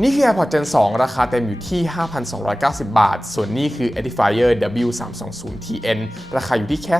นี่คือ AirPods Gen 2 ราคาเต็มอยู่ที่ 5,290 บาท ส่วนนี่คือ Edifier W320TN ราคาอยู่ที่แค่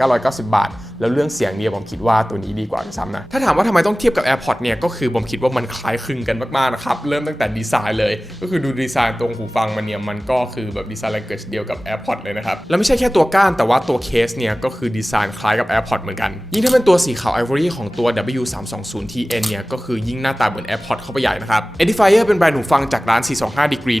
2,990 บาท แล้วเรื่องเสียงเนี่ยผมคิดว่าตัวนี้ดีกว่าซ้ำนะถ้าถามว่าทำไมต้องเทียบกับ AirPods เนี่ยก็คือผมคิดว่ามันคล้ายคลึงกันมากๆนะครับเริ่มตั้งแต่ดีไซน์เลย ก็คือดูดีไซน์ตรงหูฟังมันเนี่ยมันก็คือแบบดีไซน์ language เดียวกับ AirPods เลยนะครับแล้วไม่ใช่แค่ตัวก้านแต่ว่าตัวเคสเนี่ยก็คือดีไซน์คล้ายกับ AirPods เหมือนกันยิ่งถ้าเป็นตัวสีขาว Ivory ของตัว W320TN เนี่ยก็คือยิ่งหน้าตาเหมือน AirPods เข้าไปใหญ่นะครับ Edifier เป็นแบรนด์หูฟังจากร้าน 425 degree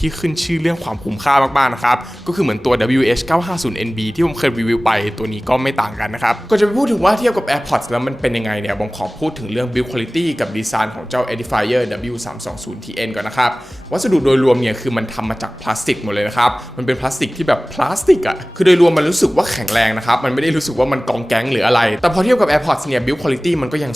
ที่ขึ้นชื่อเรื่องความคุ้มค่ามากๆนะครับก็คือเหมือนตัว WH950NB ที่ผมเคยรีวิวไปตัวนี้ก็ไม่ต่างกันนะครับก็จะไปพูดถึงว่าเทียบกับ AirPods แล้วมันเป็นยังไงเนี่ยผมขอพูดถึงเรื่อง build quality กับดีไซน์ของเจ้า Edifier W320TN ก่อนนะครับ วัสดุโดยรวมเนี่ยคือมันทำมาจากพลาสติกหมดเลยนะครับ มันเป็นพลาสติกที่แบบพลาสติกอะคือโดยรวมมันรู้สึกว่าแข็งแรงนะครับ มันไม่ได้รู้สึกว่ามันกองแก๊งหรืออะไร แต่พอเทียบกับ AirPods เนี่ย build quality มันก็ยัง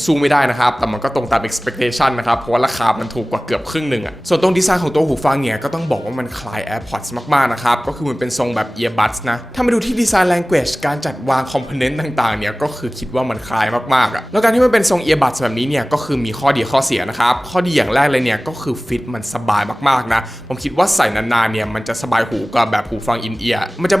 สู้ไม่ได้นะครับ แต่มันก็ตรงตาม expectation นะครับเพราะว่าราคามันถูกกว่าเกือบครึ่งหนึ่งอะส่วนตรงดีไซน์ของตัวหูฟังเนี่ยก็ต้องบอกว่ามันคล้าย AirPods มากๆนะครับก็คือมันเป็นทรงแบบ earbuds นะถ้ามาดูที่ดีไซน์ language การจัดวาง component ต่างๆเนี่ยก็คือคิดว่ามันคล้ายมากๆอะแล้วการที่มันเป็นทรง earbuds แบบนี้เนี่ยก็คือมีข้อดีข้อเสียนะครับ ข้อดีอย่างแรกเลยเนี่ยก็คือฟิตมันสบายมากๆนะ ผมคิดว่าใส่นานๆเนี่ยมันจะสบายหูกว่าแบบหูฟังอินเอียร์มันจะไ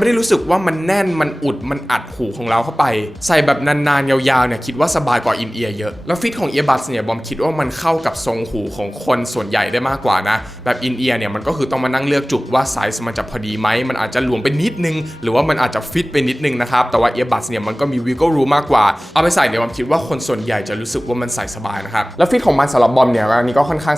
ม่ได้รู้สึกว่ามันแน่นมันอุดมันอัดหูของเราเข้าไป ใส่แบบนานๆยาวๆเนี่ยคิดว่าสบายกว่าอินเอียร์เยอะ แล้วฟิตของ earbuds เนี่ยบอมคิดว่ามันเข้ากับทรงหูของคนส่วนใหญ่ได้มากกว่านะ แบบอินเอียร์เนี่ยมันก็คือต้องมานั่งเลือกจุดว่าไซส์มันจะพอดีไหมมันอาจจะหลวมไปนิดนึง หรือว่ามันอาจจะฟิตไปนิดนึงนะครับแต่ว่า earbuds เนี่ยมันก็มี wiggle room มากกว่า เอาไปใส่เนี่ยบอมคิดว่าคนส่วนใหญ่จะรู้สึกว่ามันใส่สบายนะครับ แล้วฟิตของมันสำหรับบอมเนี่ยอันนี้ก็ค่อนข้าง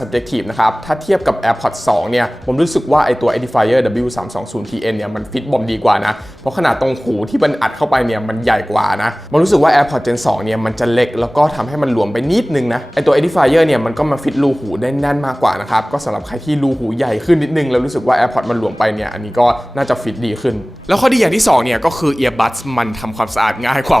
subjective นะครับ ถ้าเทียบกับ AirPods 2 เนี่ย ผมรู้สึกว่าไอตัว Edifier W320TN เนี่ย มันฟิตบอมดีกว่านะ เพราะขนาดตรงหูที่มันอัดเข้าไปเนี่ย มันใหญ่กว่านะ ผมรู้สึกว่า AirPods Gen 2 เนี่ย มันจะเล็กแล้วก็ทำให้มันหลวมไปนิดนึงนะ ไอตัว Edifier เนี่ย มันก็มาฟิตรูหูได้แน่นมากกว่านะครับ ก็สำหรับใครที่รูหูใหญ่ขึ้นนิดนึงแล้วรู้สึกว่า AirPods มันหลวมไปเนี่ย อันนี้ก็น่าจะฟิตดีขึ้น แล้วข้อดีอย่างที่สองเนี่ยก็คือ earbuds มันทำความสะอาดง่ายกว่า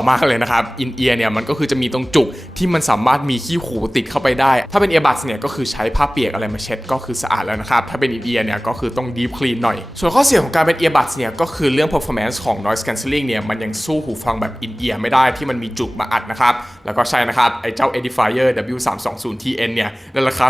มากเลยนะครับ in ear เนี่ยมันก็คือจะมีตรงจุกที่มันสามารถมีขี้หูติดเข้าไปได้ ถ้าเป็น earbuds เนี่ยก็คือใช้ผ้าเปียกอะไรมาเช็ดก็คือสะอาดแล้วนะครับ ถ้าเป็น in ear เนี่ยก็คือต้อง deep clean หน่อย ส่วนข้อเสียของการเป็น earbuds เนี่ยก็คือเรื่อง performance ของ noise cancelling เนี่ยมันยังสู้หูฟังแบบ in ear ไม่ได้ที่มันมีจุกมาอัดนะครับแล้วก็ใช่นะครับไอ้เจ้า edifier W320TN เนี่ยในราคา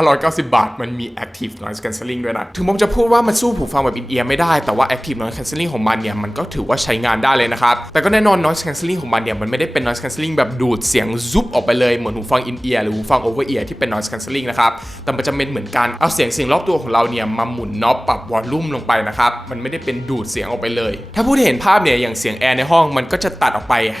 2,990 บาท มันมี active noise cancelling ด้วยนะถึงผมจะพูดว่ามันสู้หูฟังแบบ in ear ไม่ได้แต่ว่า active noise cancelling ของมันเนี่ยมันก็ถือว่าใช้งานได้เลยนะครับแต่ก็แน่นอน noise cancelling ของมันเนี่ยมันไม่ได้เป็น noise cancelling แบบดูดเสียงซุปออกไปเลยเหมือนหูฟัง in ear หรือหูฟัง over ear ที่เป็น noise cancelling นะครับ แต่มันจะเป็นเหมือนการเอาเสียงสิ่งรอบตัวของเราเนี่ยมาหมุนน็อปปรับวอลลุ่มลงไปนะครับ มันไม่ได้เป็นดูดเสียงออกไปเลย ถ้าพูดให้เห็นภาพเนี่ยอย่างเสียงแอร์ในห้องมันก็จะตัดออกไปใ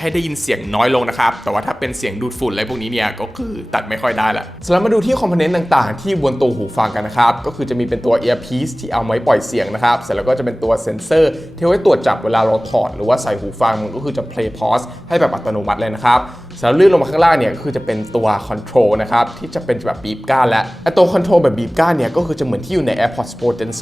ห้ได้ยินเสียงน้อยลงนะครับ แต่ว่าถ้าเป็นเสียงดูดฝุ่นอะไรพวกนี้เนี่ยก็คือตัดไม่ค่อยได้ละสำหรับมาดูที่คอมโพเนนต์ต่างๆ ที่บนตัวหูฟังกันนะครับก็คือจะมีเป็นตัว earpiece ที่เอาไว้ปล่อยเสียงนะครับเสร็จแล้วก็จะเป็นตัวเซนเซอร์ที่ไว้ตรวจจับเวลาเราถอดหรือว่าใส่หูฟังมันก็คือจะ play pause ให้แบบอัตโนมัติเลยนะครับสร็จแล้วลื่นลงมาข้างล่างเนี่ยคือจะเป็นตัว control นะครับที่จะเป็นแบบบีบก้านและไอตัว control แบบบีบก้านเนี่ยก็คือจะเหมือนที่อยู่ใน AirPods Pro Gen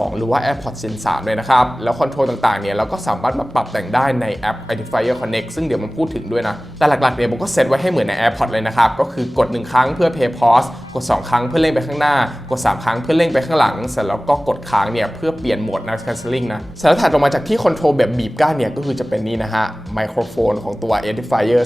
2 หรือว่า AirPods Gen 3 เลยนะครับ แล้ว control ต่างๆเนี่ยเราก็สามารถมาปรับแต่งได้ในแอป Identifier Connect ซึ่งเดี๋ยวมันพูดถึงด้วยนะ แต่หลักๆเนี่ยผมก็เซตไว้ให้เหมือนใน AirPods เลยนะครับ ก็คือกด 1 ครั้งเพื่อ play pause กด 2 ครั้งเพื่อเล่งไปข้างหน้า กด 3 ครั้งเพื่อเล่งไปข้างหลัง เสร็จแล้วก็กดค้างเนี่ยเพื่อเปลี่ยนโหมด noise cancelling นะเสร็จแล้วถัดลงมาจากที่ control แบบบีบก้านเนี่ยก็คือจะเป็นนี่นะฮะไมโครโฟนของตัว Edifier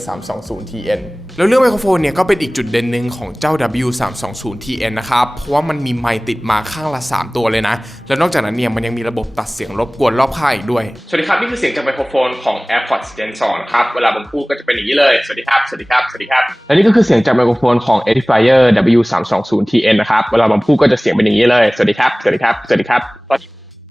320TN แล้วเรื่องไมโครโฟนเนี่ยก็เป็นอีกจุดเด่นหนึ่งของเจ้า W320TN นะครับ เพราะว่ามันมีไมค์ติดมาข้างละ 3 ตัวเลยนะ แล้วนอกจากนั้นเนี่ยมันยังมีระบบตัดเสียงรบกวนรอบข้างอีกด้วย สวัสดีครับ นี่คือเสียงจากไมโครโฟนของ AirPods Gen 2นะครับ เวลาผมพูดก็จะเป็นอย่างนี้เลย สวัสดีครับ สวัสดีครับ สวัสดีครับ และนี่ก็คือเสียงจากไมโครโฟนของ Edifier W320TN นะครับ เวลาผมพูดก็จะเสียงเป็นอย่างนี้เลย สวัสดีครับ สวัสดีครับ สวัสดีครับ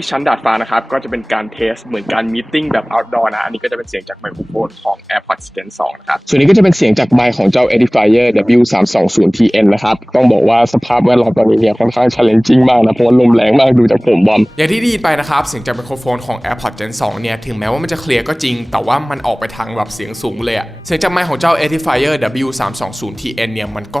ที่ชั้นดาดฟ้านะครับ ก็จะเป็นการเทสเหมือนการมีติ้งแบบ outdoor นะ อันนี้ก็จะเป็นเสียงจากไมโครโฟนของ AirPods Gen 2 นะครับ ส่วนนี้ก็จะเป็นเสียงจากไมค์ของเจ้า Edifier W320TN นะครับ ต้องบอกว่าสภาพแวดล้อมตอนนี้เนี่ยค่อนข้าง challenging มากนะ เพราะว่าลมแรงมากดูจากผมบอม อย่างที่ได้ยินไปนะครับ เสียงจากไมโครโฟนของ AirPods Gen 2 เนี่ย ถึงแม้ว่ามันจะเคลียร์ก็จริง แต่ว่ามันออกไปทางแบบเสียงสูงเลยอะเสียงจากไมค์ของเจ้า Edifier W320TN เนี่ย มันก็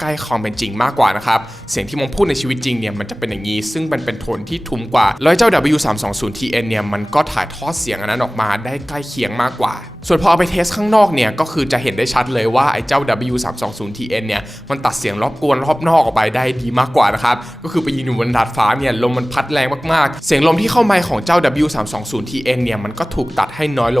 ใกล้ความเป็นจริงมากกว่านะครับ เสียงที่มองพูดในชีวิตจริงเนี่ย มันจะเป็นอย่างนี้ ซึ่งมันเป็นโทนที่ทุ้มกว่าแล้วเจ้า W320TN เนี่ยมันก็ถ่ายทอดเสียงอันนั้นออกมาได้ใกล้เคียงมากกว่า ส่วนพอเอาไปเทสข้างนอกเนี่ยก็คือจะเห็นได้ชัดเลยว่าไอ้เจ้า W320TN เนี่ยมันตัดเสียงรอบกวนรอบนอกออกไปได้ดีมากกว่านะครับ ก็คือไปยืนอยู่บนดาดฟ้าเนี่ยลมมันพัดแรงมากๆ เสียงลมที่เข้าไมค์ของเจ้า W320TN เนี่ยมันก็ถูกตัดให้น้อยล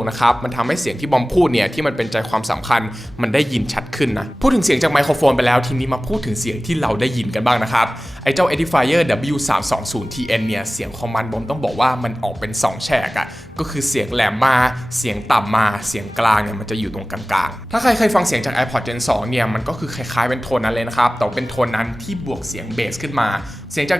งนะครับ มันทำให้เสียงที่บอมพูดเนี่ยที่มันเป็นใจความสำคัญมันได้ยินชัดขึ้นนะ พูดถึงเสียงจากไมโครโฟนไปแล้วทีนี้มาพูดถึงเสียงที่เราได้ยินกันบ้างนะครับไอ้เจ้า Edifier W320TN เนี่ยเสียงของมันบอมต้องบอกว่ามันออกเป็น 2 แฉกอะก็คือเสียงแหลมมาเสียงต่ำมาเสียงกลางเนี่ยมันจะอยู่ตรงกลางๆ ถ้าใครเคยฟังเสียงจาก iPod Gen 2 เนี่ยมันก็คือคล้ายๆเป็นโทนนั้นเลยนะครับ แต่เป็นโทนนั้นที่บวกเสียงเบสขึ้นมา เสียงจาก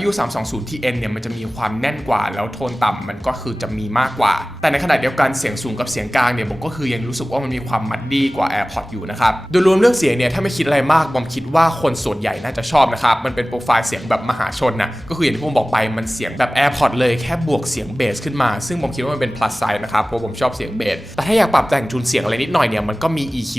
W320TN เนี่ยมันจะมีความแน่นกว่า แล้วโทนต่ำมันก็คือจะมีมากกว่า แต่ในขณะเดียวกันเสียงสูงกับเสียงกลางเนี่ยผมก็คือยังรู้สึกว่ามันมีความมัดดีกว่า AirPod อยู่นะครับโดยรวมเรื่องเสียงเนี่ยถ้าไม่คิดอะไรมากบอมคิดว่าคนส่วนใหญ่น่าจะชอบนะครับมันเป็นโปรไฟล์เสียงแบบมหาชนนะก็คืออย่างที่ผมบอกไปมันเสียงแบบ AirPod เลยแค่บวกเสียงเบสขึ้นมา ซึ่งผมคิดว่ามันเป็น plus size นะครับเพราะผมชอบเสียงเบสแต่ถ้าอยากปรับแต่งจูนเสียงอะไรนิดหน่อยเนี่ยมันก็มี EQ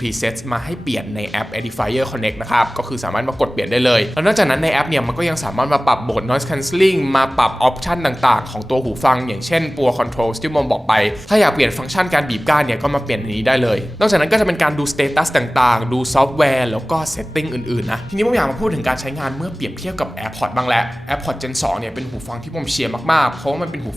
presets มาให้เปลี่ยนในแอป Edifier Connect นะครับ ก็คือสามารถมากดเปลี่ยนได้เลย แล้วนอกจากนั้นในแอปเนี่ยมันก็ยังสามารถมาปรับโหมด noise cancelling มาปรับออปชันต่างๆ ของตัวหูฟัง อย่างเช่นปัว control ที่ผมบอกไป ถ้าอยากเปลี่ยนฟังก์ชันการบีบก้านเนี่ยก็มาเปลี่ยนในนี้ได้เลย นอกจากนั้นก็จะเป็นการดู status ต่างๆ ดูซอฟต์แวร์แล้วก็ setting อื่นๆนะทีนี้ผมอยากมาพูดถึงการใช้งานเมื่อเปรียบเทียบกับ AirPods บ้างแล้ว AirPods Gen 2เนี่ยเป็นหูฟังที่ผมเชียร์มากๆเพราะมันเป็นหู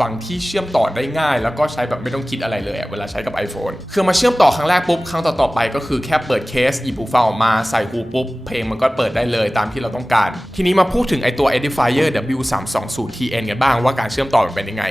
ฟังที่เชื่อมต่อได้ง่าย แล้วก็ใช้แบบไม่ต้องคิดอะไรเลยเวลาใช้กับ iPhone คือมาเชื่อมต่อครั้งแรกปุ๊บครั้งต่อๆไปก็คือแค่เปิดเคสหยิบหูฟังออกมาใส่หูปุ๊บ เพลงมันก็เปิดได้เลยตามที่เราต้องการ ทีนี้มาพูดถึงไอตัว Edifier W320TN กันบ้างว่าการเชื่อมต่อมันเป็นยังไง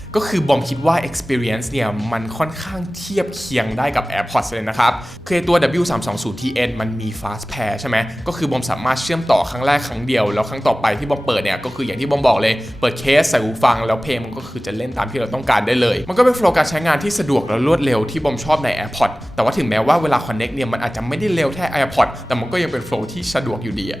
ก็คือบอมคิดว่า experience เนี่ยมันค่อนข้างเทียบเคียงได้กับ AirPods เลยนะครับคือตัว W320TN มันมี fast pair ใช่ไหมก็คือบอมสามารถเชื่อมต่อครั้งแรกครั้งเดียว แล้วครั้งต่อไปที่บอมเปิดเนี่ยก็คืออย่างที่บอมบอกเลยเปิดเคสใส่หูฟัง แล้วเพลงมันก็คือจะเล่นตามที่เราต้องการได้เลย มันก็เป็นโฟล์การใช้งานที่สะดวกและรวดเร็วที่บอมชอบใน AirPods แต่ว่าถึงแม้ว่าเวลา connect เนี่ยมันอาจจะไม่ได้เร็วแค่ AirPods แต่มันก็ยังเป็นโฟล์ที่สะดวกอยู่ดีอะ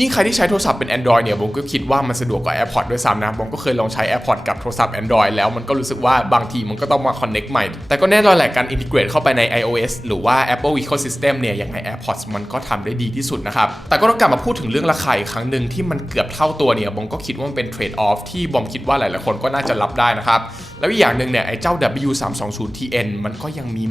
ยิ่งใครที่ใช้โทรศัพท์เป็น Android เนี่ยบอมก็คิดว่ามันสะดวกกว่า AirPods ด้วยซ้ำนะบอมก็เคยลองใช้ AirPods กับโทรศัพท์ Android แล้วมันก็รูู้สึกว่าบางทีมันก็ต้องมาคอนเน็กใหม่ แต่ก็แน่นอนแหละการอินทิเกรตเข้าไปใน iOS หรือว่า Apple Ecosystem เนี่ยยังใน AirPods มันก็ทำได้ดีที่สุดนะครับ แต่ก็ต้องกลับมาพูดถึงเรื่องราคาอีกครั้งหนึ่งที่มันเกือบเท่าตัวเนี่ยบอมก็คิดว่ามันเป็นเทรดออฟที่บอมคิดว่าหลายๆคนก็น่าจะรับได้นะครับ แล้วอีกอย่างหนึ่งเนี่ยไอ้เจ้า W320TN มันก็ยังมี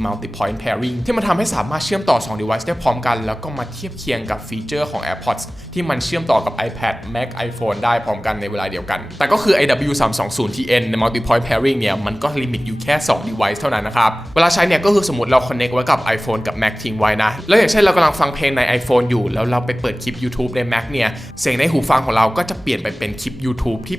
multi point pairing ที่มันทำให้สามารถเชื่อมต่อ 2 device ได้พร้อมกัน แล้วก็มาเทียบเคียงกับฟีเจอร์ของ AirPods ที่มันเชื่อมต่อกับ iPad Mac iPhone ได้พร้อมกันในเวลาเดียวกัน แต่ก็คือไอ้ W320TN ใน multi point pairing เนี่ยมันก็ลิมิตอยู่แค่ 2 device เท่านั้นนะครับ เวลาใช้เนี่ยก็คือสมมติเรา connect ไว้กับ iPhone กับ Mac ทิ้งไว้นะ แล้วอย่างเช่นเรากำลังฟังเพลงใน iPhone อยู่ แล้วเราไปเปิดคลิป YouTube ใน Mac เนี่ย เสียงในหูฟังของเราก็จะเปลี่ยนไปเป็นคลิป YouTube ที่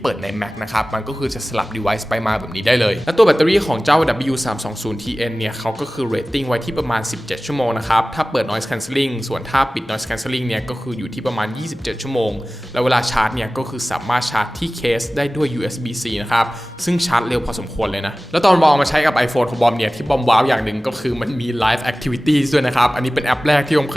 เปิดใน Mac นะครับ มันก็คือจะสลับ device ไปมาแบบนี้ได้เลย และตัวแบตเตอรี่ของเจ้า W320TN เนี่ยเขาก็คือ rating ไว้ที่ประมาณ 17 ชั่วโมงนะครับ ถ้าเปิด noise cancelling ส่วนถ้าปิด noise cancelling เนี่ยก็คืออยู่ที่ประมาณ 27 ชั่วโมง แล้วเวลาชาร์จเนี่ยก็คือสามารถชาร์จที่เคสได้ด้วย USB-C นะครับ ซึ่งชาร์จเร็วพอสมควรเลยนะ แล้วตอนบอมมาใช้กับ iPhone ของบอมเนี่ยที่บอมว้าวอย่างหนึ่งก็คือมันมี live activities ด้วยนะครับ อันนี้เป็นแอปแรกที่ผมเค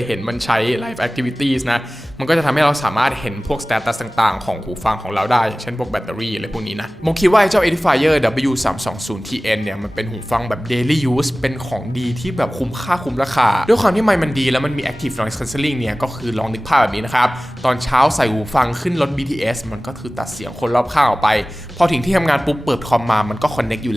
ยเห็นมันใช้ live activities นะ มันก็จะทำให้เราสามารถเห็นพวก status ต่าง ๆ ของหูฟังของเราได้อย่างเช่นพวกแบตเตอรี่อะไรพวกนี้นะผมคิดว่าเจ้า Edifier W320TN เนี่ยมันเป็นหูฟังแบบ daily use เป็นของดีที่แบบคุ้มค่าคุ้มราคา ด้วยความที่ไมค์มันดีแล้วมันมี active noise cancelling เนี่ยก็คือลองนึกภาพแบบนี้นะครับ ตอนเช้าใส่หูฟังขึ้นรถ BTS มันก็คือตัดเสียงคนรอบข้างออกไป พอถึงที่ทำงานปุ๊บเปิดคอมมามันก็ connect อยู่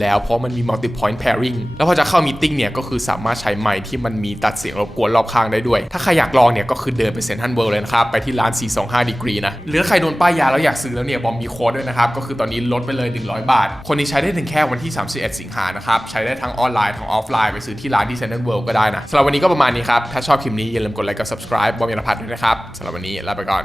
แล้ว เพราะมันมี multi point pairing แล้วพอจะเข้ามีติ้งเนี่ยก็คือสามารถใช้ไมค์ที่มันมีตัดเสียงรบกวนรอบข้างได้ด้วย ถ้าใครอยากลองเนี่ยก็คือเดินไปเซ็นทรัลเวิลด์เลยนะครับไปที่ร้าน 425 degree นะหรือใครโดนป้ายยาแล้วอยากซื้อแล้วเนี่ยบอมมีโค้ดด้วยนะครับก็คือตอนนี้ลดไปเลย 100 บาท คนนี้ใช้ได้ถึงแค่วันที่ 31 สิงหานะครับ ใช้ได้ทั้งออนไลน์ทั้งออฟไลน์ ไปซื้อที่ร้านที่เซ็นทรัลเวิลด์ก็ได้นะสำหรับวันนี้ก็ประมาณนี้ครับ ถ้าชอบคลิปนี้อย่าลืมกดไลค์กด subscribe บอมยรพัฒน์ด้วยนะครับสำหรับวันนี้ลาไปก่อน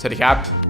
สวัสดีครับ